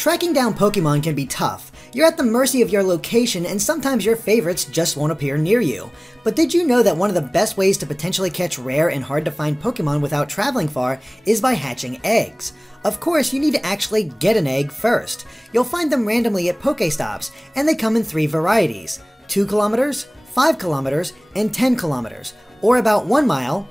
Tracking down Pokemon can be tough. You're at the mercy of your location and sometimes your favorites just won't appear near you. But did you know that one of the best ways to potentially catch rare and hard to find Pokemon without traveling far is by hatching eggs? Of course, you need to actually get an egg first. You'll find them randomly at Pokestops, and they come in three varieties 2 kilometers, 5 kilometers, and 10 kilometers, or about 1 mile,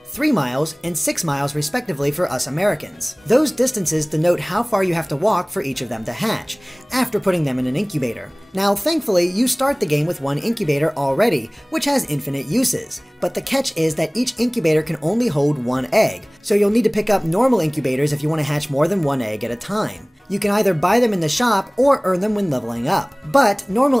3 miles, and 6 miles respectively for us Americans. Those distances denote how far you have to walk for each of them to hatch, after putting them in an incubator. Now thankfully, you start the game with one incubator already, which has infinite uses. But the catch is that each incubator can only hold one egg, so you'll need to pick up normal incubators if you want to hatch more than one egg at a time. You can either buy them in the shop or earn them when leveling up. But normal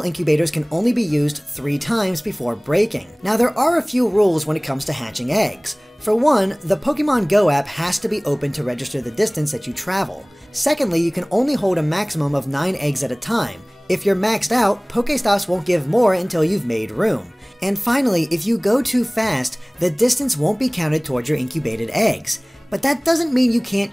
incubators can only be used three times before breaking. Now there are a few rules when it comes to hatching eggs. For one, the Pokemon Go app has to be open to register the distance that you travel. Secondly, you can only hold a maximum of 9 eggs at a time. If you're maxed out, Pokestops won't give more until you've made room. And finally, if you go too fast, the distance won't be counted towards your incubated eggs. But that doesn't mean you can't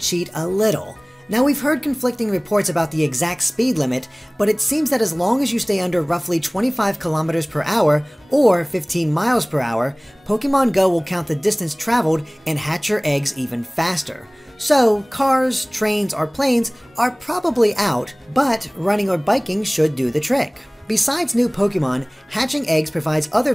cheat a little. Now we've heard conflicting reports about the exact speed limit, but it seems that as long as you stay under roughly 25 kilometers per hour or 15 miles per hour, Pokemon Go will count the distance traveled and hatch your eggs even faster. So, cars, trains, or planes are probably out, but running or biking should do the trick. Besides new Pokemon, hatching eggs provides other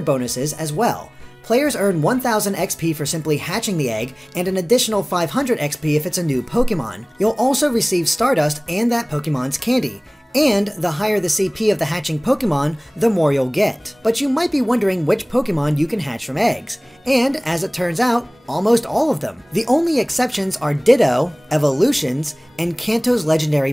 bonuses as well. Players earn 1000 XP for simply hatching the egg, and an additional 500 XP if it's a new Pokemon. You'll also receive Stardust and that Pokemon's candy, and the higher the CP of the hatching Pokemon, the more you'll get. But you might be wondering which Pokemon you can hatch from eggs. And as it turns out, almost all of them. The only exceptions are Ditto, Evolutions, and Kanto's legendary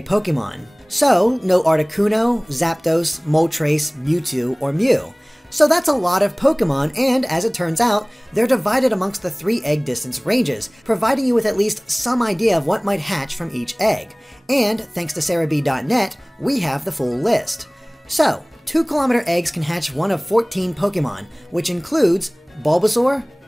Pokemon. So, no Articuno, Zapdos, Moltres, Mewtwo, or Mew. So that's a lot of Pokemon, and as it turns out, they're divided amongst the three egg distance ranges, providing you with at least some idea of what might hatch from each egg. And thanks to Serebii.net, we have the full list. So, 2 kilometer eggs can hatch one of 14 Pokemon, which includes Bulbasaur,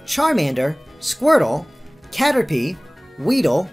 Charmander, Squirtle, Caterpie, Weedle,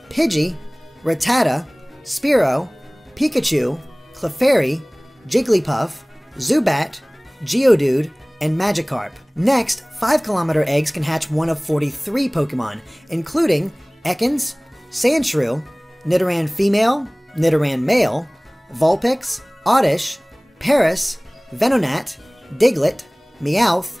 Pidgey, Rattata, Spearow, Pikachu, Clefairy, Jigglypuff, Zubat, Geodude, and Magikarp. Next, 5 kilometer eggs can hatch one of 43 Pokemon, including Ekans, Sandshrew, Nidoran Female, Nidoran Male, Vulpix, Oddish, Paras, Venonat, Diglett, Meowth,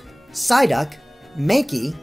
Psyduck, Mankey,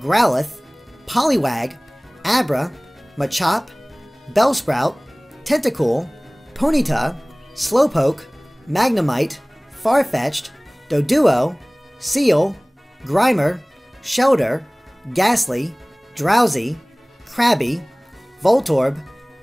Growlithe, Poliwag, Abra, Machop, Bellsprout, Tentacool, Ponyta, Slowpoke, Magnemite, Farfetch'd, Doduo, Seel, Grimer, Shellder, Gastly, Drowzee, Krabby, Voltorb,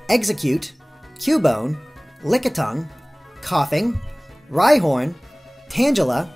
Exeggcute, Cubone, Lickitung, Koffing, Rhyhorn, Tangela,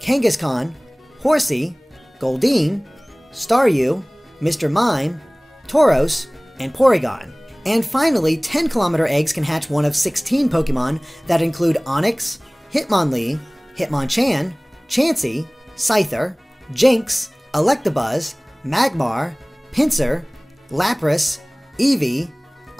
Kangaskhan, Horsea, Goldeen, Staryu, Mr. Mime, Tauros, and Porygon. And finally, 10 kilometer eggs can hatch one of 16 Pokemon that include Onix, Hitmonlee, Hitmonchan, Chansey, Scyther, Jynx, Electabuzz, Magmar, Pinsir, Lapras, Eevee,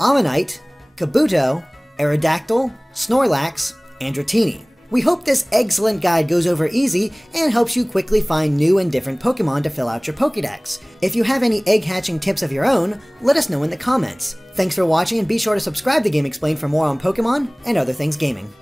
Omanyte, Kabuto, Aerodactyl, Snorlax, and Dratini. We hope this excellent guide goes over easy and helps you quickly find new and different Pokemon to fill out your Pokedex. If you have any egg hatching tips of your own, let us know in the comments. Thanks for watching and be sure to subscribe to GameXplain for more on Pokemon and other things gaming.